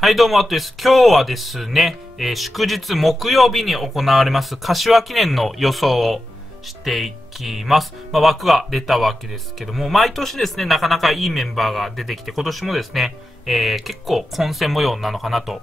はい、どうも、あとです。今日はですね、えー祝日木曜日に行われます柏記念の予想をしていきます。まあ、枠が出たわけですけども、毎年ですね、なかなかいいメンバーが出てきて、今年もですね、えー結構混戦模様なのかなと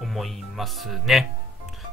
思いますね。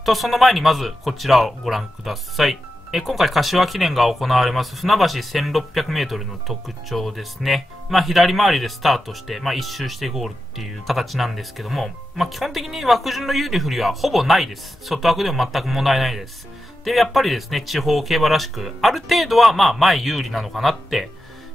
と、その前にまずこちらをご覧ください。え今回柏記念が行われます船橋 1600m の特徴ですね。まあ左回りでスタートして、まあ一周してゴールっていう形なんですけども、まあ基本的に枠順の有利不利はほぼないです。外枠でも全く問題ないです。で、やっぱりですね、地方競馬らしく、ある程度はまあ前有利なのかなって、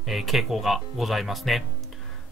えー傾向がございますね。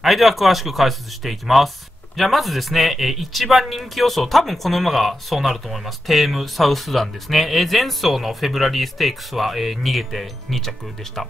はい、では詳しく解説していきます。じゃあまずですね、えー一番人気予想、多分この馬がそうなると思います。テームサウスダンですね。えー前走のフェブラリーステークスは、えー逃げて2着でした。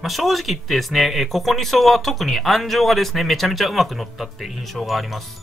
まあ、正直言ってですね、えーここ2走は特に安城がですね、めちゃめちゃうまく乗ったって印象があります。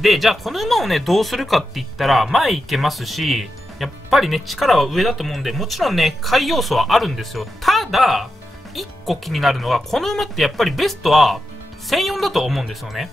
で、じゃあこの馬をね、どうするかって言ったら、前行けますし、やっぱりね、力は上だと思うんで、もちろんね、下位要素はあるんですよ。ただ、1個気になるのが、この馬ってやっぱりベストは1004だと思うんですよね。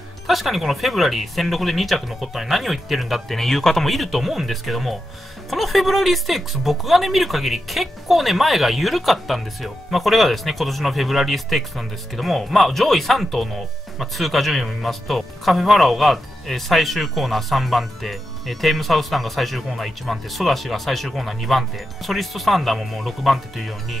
確かにこのフェブラリー1006で2着残ったのに何を言ってるんだってね、言う方もいると思うんですけども、このフェブラリーステークス僕がね、見る限り結構ね、前が緩かったんですよ。まあこれがですね、今年のフェブラリーステークスなんですけども、まあ上位3頭の、まあ、通過順位を見ますと、カフェファラオが、えー最終コーナー3番手、えーテームサウスタンが最終コーナー1番手、ソダシが最終コーナー2番手、ソリストサンダーももう6番手というように、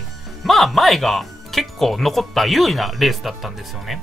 まあ前が結構残った有利なレースだったんですよね。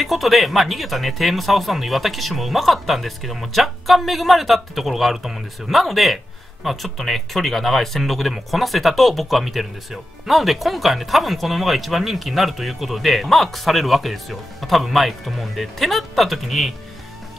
ってことで、まあ、逃げたね、テームサウスタンの岩田騎手もうまかったんですけども、若干恵まれたってところがあると思うんですよ。なので、まあ、ちょっとね、距離が長い戦6でもこなせたと僕は見てるんですよ。なので、今回ね、多分この馬が一番人気になるということで、マークされるわけですよ。まあ、多分前行くと思うんで。ってなった時に、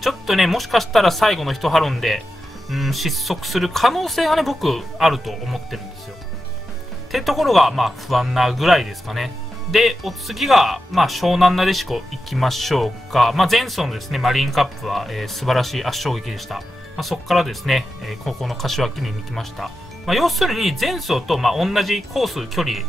ちょっとね、もしかしたら最後の一ハロンで、うん、失速する可能性がね、僕、あると思ってるんですよ。ってところが、まあ、不安なぐらいですかね。で、お次が、まあ、湘南なでしこ行きましょうか。まあ、前走のですね、マリンカップは、えー素晴らしい圧勝劇でした。まあ、そこからですね、えー高校の柏記念に行きました。まあ、要するに、前走と、まあ、同じコース、距離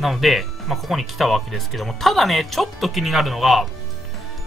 なので、まあ、ここに来たわけですけども、ただね、ちょっと気になるのが、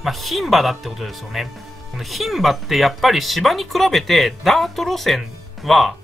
まあ、牝馬だってことですよね。この牝馬ってやっぱり芝に比べて、ダート路線は、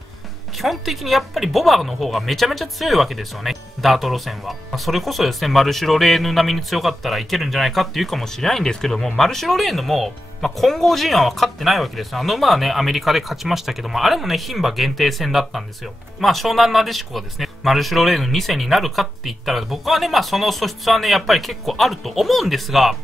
基本的にやっぱりボバの方がめちゃめちゃ強いわけですよね。ダート路線は。まあそれこそですね、マルシュロレーヌ並みに強かったらいけるんじゃないかっていうかもしれないんですけども、マルシュロレーヌも、まあ、混合 G1 は勝ってないわけですあの馬はね、アメリカで勝ちましたけども、あれもね、牝馬限定戦だったんですよ。まあ、湘南なでしこがですね、マルシュロレーヌ2戦になるかって言ったら、僕はね、まあ、その素質はね、やっぱり結構あると思うんですが、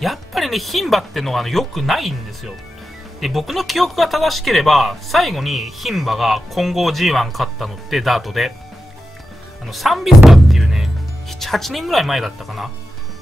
やっぱりね、牝馬ってのが、ね、良くないんですよ。で僕の記憶が正しければ最後に牝馬が混合 G1 勝ったのってダートであのサンビスタっていうね78年ぐらい前だったかな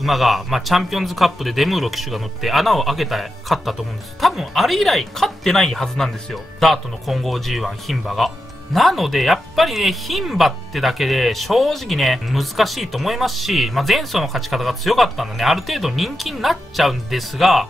馬が、まあ、チャンピオンズカップでデムーロ騎手が乗って穴を開けた勝ったと思うんです。多分あれ以来勝ってないはずなんですよダートの混合 G1 牝馬が。なので、やっぱりね、牝馬ってだけで、正直ね、難しいと思いますし、まあ、前走の勝ち方が強かったんでね、ある程度人気になっちゃうんですが、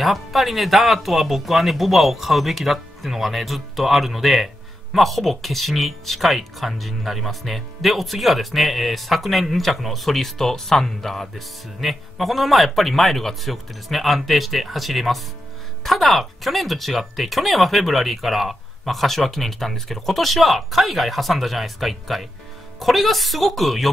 やっぱりね、ダートは僕はね、ボバを買うべきだってのがね、ずっとあるので、まあ、ほぼ消しに近い感じになりますね。で、お次がですね、えー昨年2着のソリストサンダーですね。まあ、この馬はやっぱりマイルが強くてですね、安定して走れます。ただ、去年と違って、去年はフェブラリーから、まあ、柏記念来たんですけど、今年は海外挟んだじゃないですか、1回。これがすごく余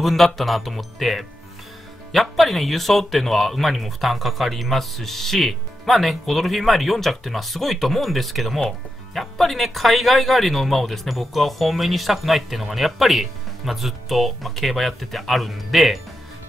分だったなと思って、やっぱりね、輸送っていうのは馬にも負担かかりますし、まあね、ゴドルフィンマイル4着っていうのはすごいと思うんですけども、やっぱりね、海外帰りの馬をですね、僕は本命にしたくないっていうのがね、やっぱり、まあ、ずっと、まあ、競馬やっててあるんで、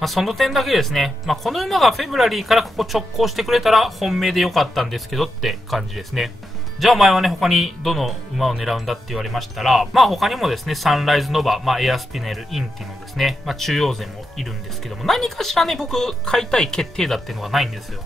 まあ、その点だけですね、ま、この馬がフェブラリーからここ直行してくれたら本命でよかったんですけどって感じですね。じゃあお前はね、他にどの馬を狙うんだって言われましたら、まあ他にもですね、サンライズノバ、まあエアスピネル、インティのですね、まあ中央勢もいるんですけども、何かしらね、僕買いたい決定だっていうのがないんですよ。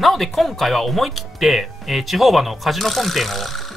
なので今回は思い切って、えー地方馬のカジノ本店を、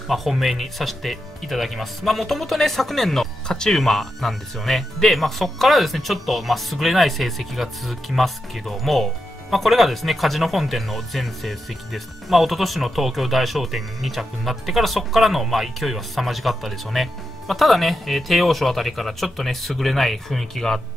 まあ、本命にさせていただきます。まあもともとね、昨年の勝ち馬なんですよね。で、まあそこからですね、ちょっと、まあ優れない成績が続きますけども、まあ、これがですね、カジノ本店の全成績です。まあ、一昨年の東京大商店2着になってから、そこからの、まあ、勢いは凄まじかったですよね。まあ、ただね、えー帝王賞あたりからちょっとね、優れない雰囲気があって、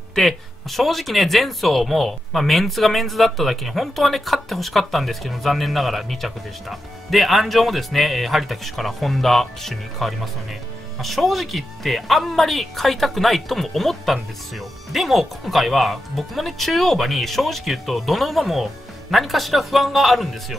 正直ね、前走も、まあ、メンツがメンツだっただけに、本当はね、勝ってほしかったんですけど、残念ながら2着でした。で、安城もですね、えー、張田騎手から本田騎手に変わりますよね。まあ、正直言って、あんまり買いたくないとも思ったんですよ。でも、今回は、僕もね、中央馬に正直言うと、どの馬も何かしら不安があるんですよ。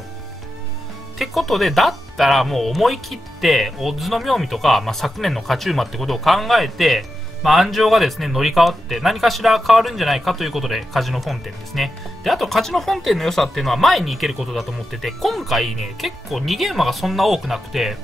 ってことで、だったらもう思い切って、オッズの妙味とか、まあ、昨年の勝ち馬ってことを考えて、まあ、安城がですね、乗り換わって何かしら変わるんじゃないかということで、カジノ本店ですね。で、あとカジノ本店の良さっていうのは前に行けることだと思ってて、今回ね、結構逃げ馬がそんな多くなくて、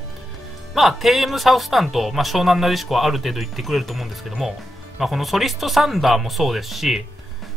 まあ、テームサウスタンと、まあ、湘南なでしこはある程度言ってくれると思うんですけども、まあ、このソリストサンダーもそうですし、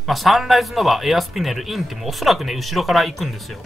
まあ、サンライズノバ、エアスピネル、インテもおそらくね、後ろから行くんですよ。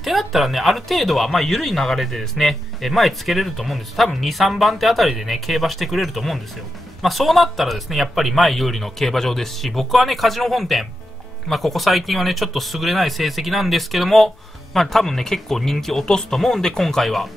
ってなったらね、ある程度は、まあ、緩い流れでですね、え前つけれると思うんです。多分2、3番手あたりでね、競馬してくれると思うんですよ。まあ、そうなったらですね、やっぱり前有利の競馬場ですし、僕はね、カジノ本店、まあ、ここ最近はね、ちょっと優れない成績なんですけども、まあ、多分ね、結構人気落とすと思うんで、今回は、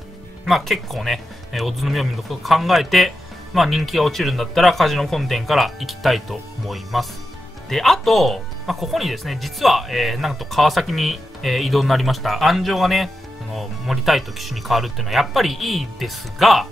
まあ、結構ね、えー、オッズの妙味のことを考えて、まあ、人気が落ちるんだったら、カジノ本店から行きたいと思います。で、あと、まあ、ここにですね、実は、えー、なんと川崎に、えー、移動になりました。安城がね、この森タイト騎手に変わるっていうのはやっぱりいいですが、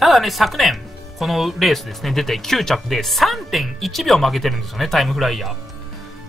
ただね、昨年、このレースですね、出て9着で3.1秒負けてるんですよね、タイムフライヤー。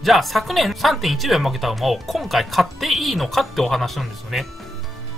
じゃあ昨年3.1秒負けた馬を今回買っていいのかってお話なんですよね。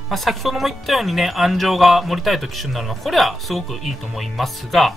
まあ、先ほども言ったようにね、安城が森たいと騎手になるのは、これはすごくいいと思いますが、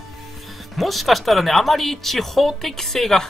もしかしたらね、あまり地方適性が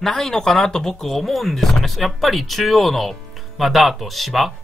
ないのかなと僕思うんですよね。やっぱり中央の、まあ、ダート、芝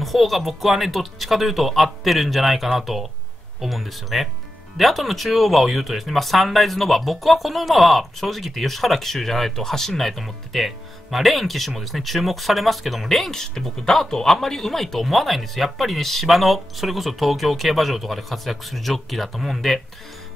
の方が僕はね、どっちかというと合ってるんじゃないかなと思うんですよね。で、後の中央馬を言うとですね、まあ、サンライズノバ。僕はこの馬は、正直言って吉原騎手じゃないと走んないと思ってて、まあ、レーン騎手もですね、注目されますけども、レーン騎手って僕、ダートあんまり上手いと思わないんですよ。やっぱりね、芝の、それこそ東京競馬場とかで活躍するジョッキーだと思うんで、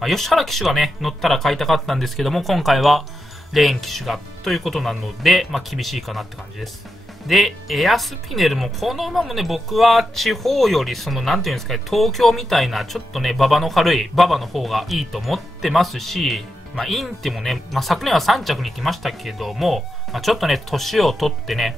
まあ、吉原騎手がね、乗ったら買いたかったんですけども、今回は、レーン騎手が、ということなので、まあ、厳しいかなって感じです。で、エアスピネルも、この馬もね、僕は地方より、その、なんていうんですかね、東京みたいな、ちょっとね、馬場の軽い馬場の方がいいと思ってますし、まあ、インテもね、まあ、昨年は3着に来ましたけども、まあ、ちょっとね、年を取ってね、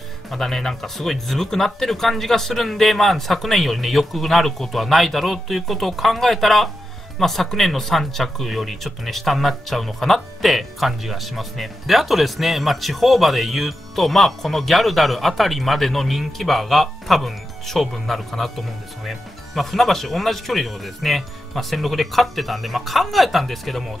まだね、なんかすごいずぶくなってる感じがするんで、まあ、昨年よりね、良くなることはないだろうということを考えたら、まあ、昨年の3着よりちょっとね、下になっちゃうのかなって感じがしますね。で、あとですね、まあ、地方馬で言うと、まあ、このギャルダルあたりまでの人気馬が多分勝負になるかなと思うんですよね。まあ、船橋同じ距離でですね、まあ、戦6で勝ってたんで、まあ、考えたんですけども、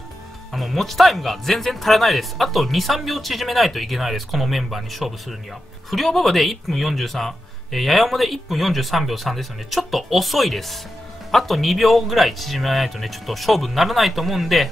あの、持ちタイムが全然足らないです。あと2、3秒縮めないといけないです。このメンバーに勝負するには。不良馬場で1分43、えー、ややもで1分43秒3ですよね。ちょっと遅いです。あと2秒ぐらい縮めないとね、ちょっと勝負にならないと思うんで、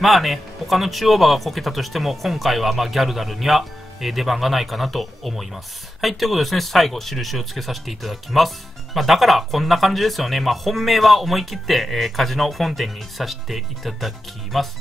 まあね、他の中央馬がこけたとしても、今回はまギャルダルには出番がないかなと思います。はい、ということですね、最後、印をつけさせていただきます。まあ、だから、こんな感じですよね。まあ、本命は思い切って、えー、カジノフォンテンにさせていただきます。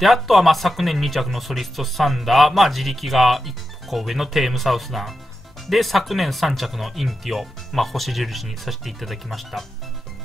で、あとは、まあ、昨年2着のソリストサンダー、まあ、自力が1個上のテームサウスダン。で、昨年3着のインティを、まあ、星印にさせていただきました。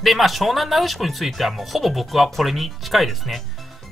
で、まあ、湘南なでしこについてはもうほぼ僕はこれに近いですね。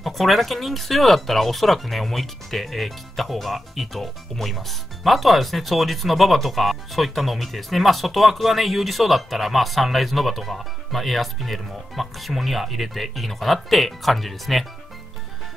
まあ、これだけ人気するようだったらおそらくね、思い切って、えー、切った方がいいと思います。まあ、あとはですね、当日の馬場とか、そういったのを見てですね、まあ、外枠がね、有利そうだったら、まあ、サンライズノバとか、まあ、エアスピネルも、まあ、紐には入れていいのかなって感じですね。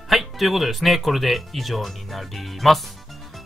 はい、ということでですね、これで以上になります。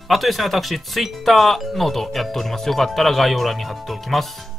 あとですね、私、ツイッターノートやっております。よかったら概要欄に貼っておきます。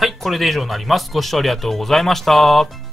はい、これで以上になります。ご視聴ありがとうございました。